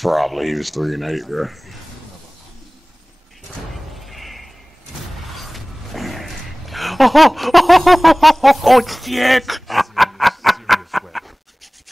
Probably he was three and eight, bro. Oh, oh, oh oh, oh shit!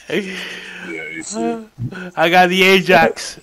Yeah, he's uh, I got the Ajax.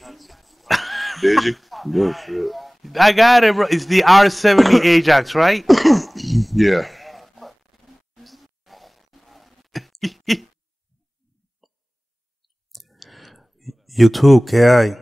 Did you? Good shit. I got it, bro. It's the R70 Ajax, right? Yeah. You too, KI.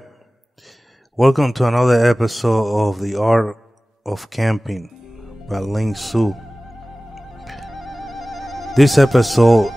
Welcome to another episode of The Art of Camping by Ling Su. This episode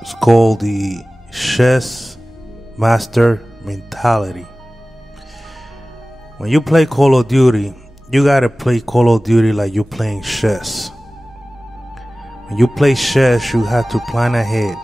is called The Chess Master Mentality. When you play Call of Duty, you gotta play Call of Duty like you're playing chess. When you play chess, you have to plan ahead.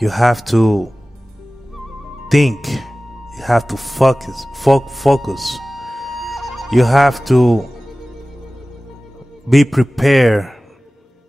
You have to think. You have to focus. Fo- focus. You have to be prepared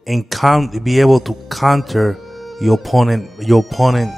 and count, be able to counter your opponent, your opponent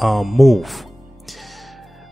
um, move.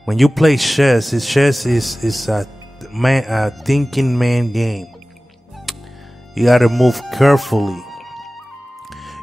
When you play chess, chess is is a man, a thinking man game. You gotta move carefully.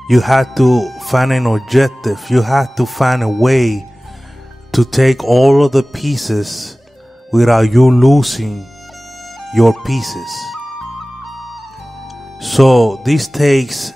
You have to find an objective. You have to find a way to take all of the pieces without you losing your pieces. So this takes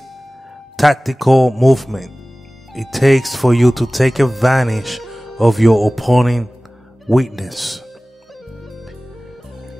tactical movement. It takes for you to take advantage of your opponent weakness.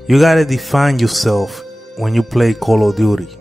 You gotta define yourself when you play Call of Duty.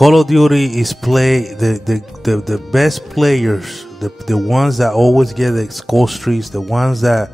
Call of Duty is play the the, the, the best players, the, the ones that always get the score streaks, the ones that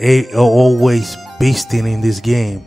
are always beasting in this game,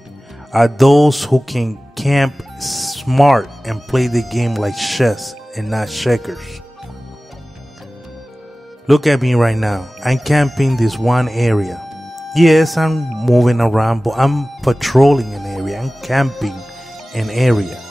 are those who can camp smart and play the game like chess and not checkers. Look at me right now. I'm camping this one area. Yes, I'm moving around, but I'm patrolling an area. I'm camping an area.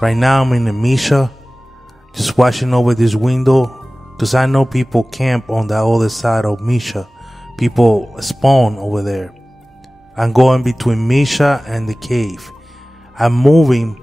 Right now, I'm in the Misha, just watching over this window, because I know people camp on the other side of Misha. People spawn over there. I'm going between Misha and the cave. I'm moving,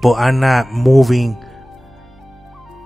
but I'm not moving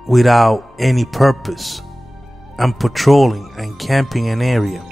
without any purpose. I'm patrolling and camping an area.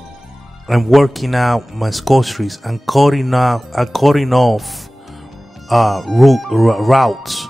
I'm working out my groceries. I'm cutting off, I'm cutting off uh, route, routes.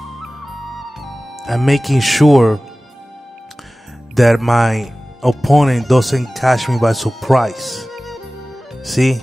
I'm making sure that my opponent doesn't catch me by surprise. See,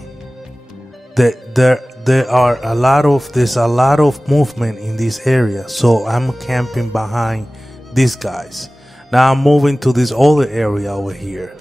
that there there are a lot of there's a lot of movement in this area, so I'm camping behind these guys. Now I'm moving to this other area over here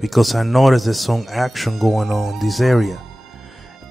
because I noticed there's some action going on in this area.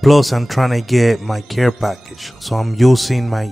Plus, I'm trying to get my care package, so I'm using my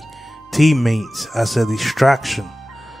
teammates as a distraction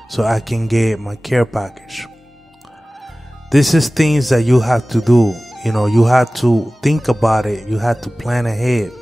so I can get my care package. This is things that you have to do. You know, you have to think about it. You have to plan ahead.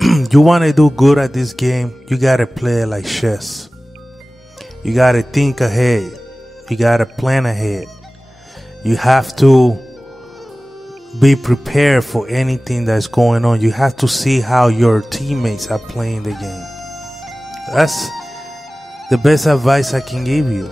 you want to do good at this game, you got to play like chess. You got to think ahead. You got to plan ahead. You have to be prepared for anything that's going on. You have to see how your teammates are playing the game. That's the best advice I can give you.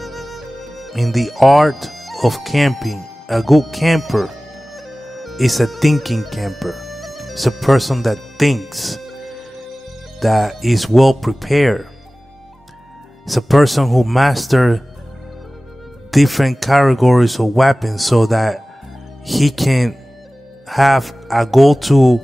In the art of camping, a good camper is a thinking camper. It's a person that thinks, that is well prepared. It's a person who master different categories of weapons so that he can have a go-to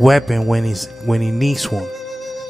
weapon when he's when he needs one.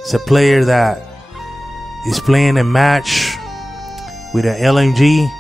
It's a player that is playing a match with an LMG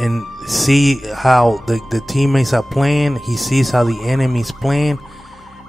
and see how the, the teammates are playing. He sees how the enemy is playing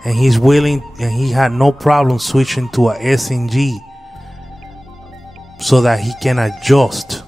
and he's willing and he had no problem switching to a SMG so that he can adjust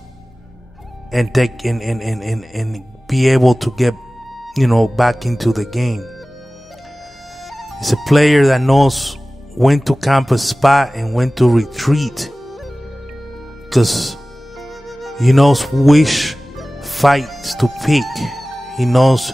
and take and, and, and, and, and be able to get you know back into the game. It's a player that knows when to camp a spot and when to retreat. Because he knows which fights to pick. He knows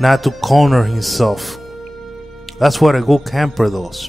not to corner himself. That's what a good camper does.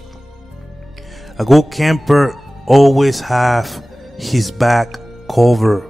A good camper always have his back covered.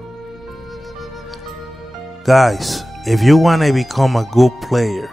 Guys, if you want to become a good player,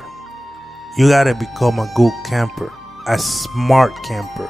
you got to become a good camper, a smart camper,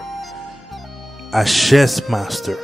a chess master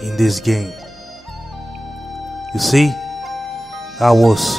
in this game. You see, I was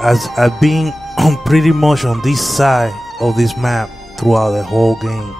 as I've been pretty much on this side of this map throughout the whole game.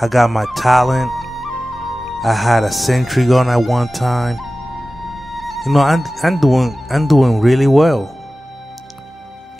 I got my talent. I had a sentry gun at one time. You know, I'm, I'm doing I'm doing really well.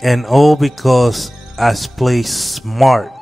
And all because I play smart.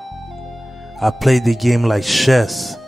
I play the game like chess.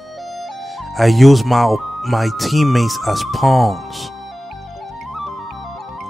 I use my my teammates as pawns.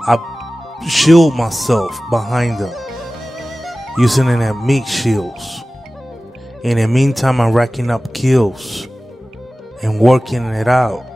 I shield myself behind them using an meat shields. In the meantime, I'm racking up kills and working it out,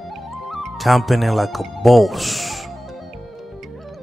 camping it like a boss.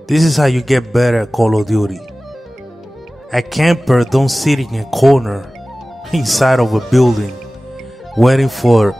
This is how you get better at Call of Duty. A camper don't sit in a corner inside of a building waiting for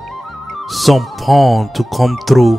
some pawn to come through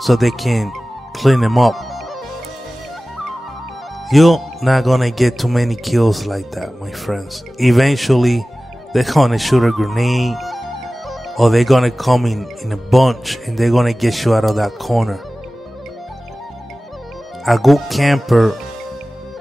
so they can clean them up. You're not gonna get too many kills like that, my friends. Eventually, they're gonna shoot a grenade or they're gonna come in in a bunch and they're gonna get you out of that corner. A good camper,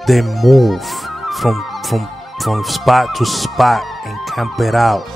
they move from from from spot to spot and camp it out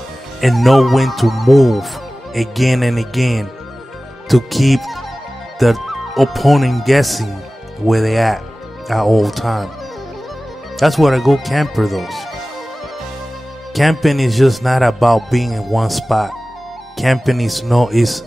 and know when to move again and again to keep the opponent guessing where they at at all time. That's what a good camper does. Camping is just not about being in one spot. Camping is no is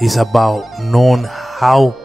is about knowing how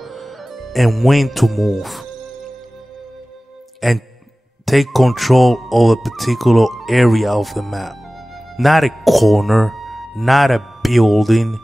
and when to move and take control of a particular area of the map. Not a corner, not a building,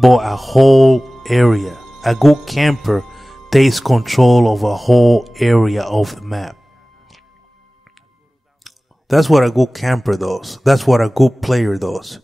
but a whole area. A good camper takes control of a whole area of the map. That's what a good camper does. That's what a good player does.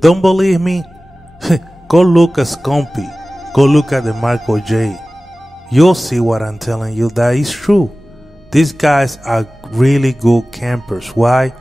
Don't believe me? Go look at Scumpy. Go look at the Marco J. You'll see what I'm telling you. That is true. These guys are really good campers. Why?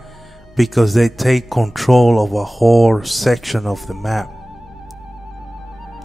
Because they take control of a whole section of the map.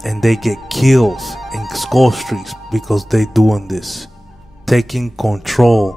And they get kills and score streaks because they're doing this. Taking control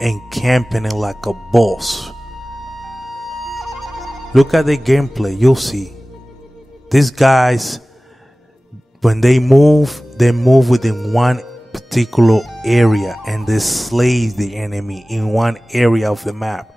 and camping it like a boss. Look at the gameplay, you'll see. These guys, when they move, they move within one particular area and they slay the enemy in one area of the map.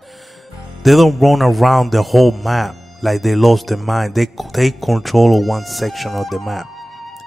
They don't run around the whole map like they lost their mind. They take control of one section of the map.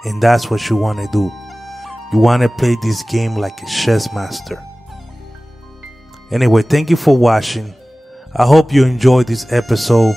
And that's what you want to do. You want to play this game like a chess master. Anyway, thank you for watching. I hope you enjoyed this episode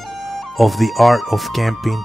of The Art of Camping.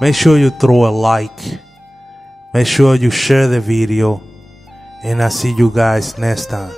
Make sure you throw a like. Make sure you share the video. And I'll see you guys next time.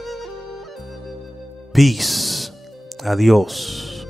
Peace. Adios.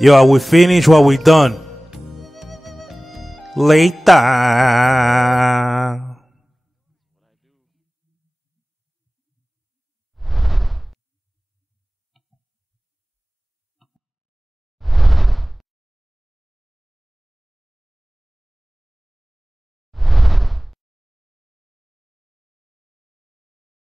Yo, are we finished? What we done? Later.